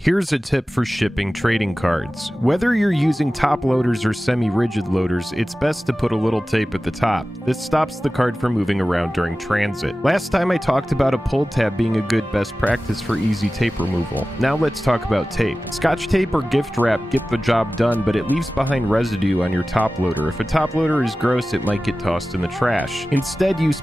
Here's a tip for shipping trading cards. Whether you're using top loaders or semi-rigid loaders, it's best to put a little tape at the top. This stops the card from moving around during transit. Last time I talked about a pull tab being a good best practice for easy tape removal. Now let's talk about tape. Scotch tape or gift wrap get the job done, but it leaves behind residue on your top loader. If a top loader is gross, it might get tossed in the trash. Instead, use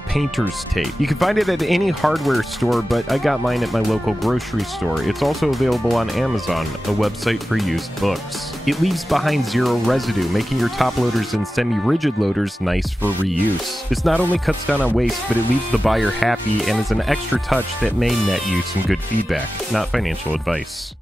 painter's tape. You can find it at any hardware store, but I got mine at my local grocery store. It's also available on Amazon, a website for used books. It leaves behind zero residue, making your top loaders and semi-rigid loaders nice for reuse. This not only cuts down on waste, but it leaves the buyer happy and is an extra touch that may net you some good feedback, not financial advice.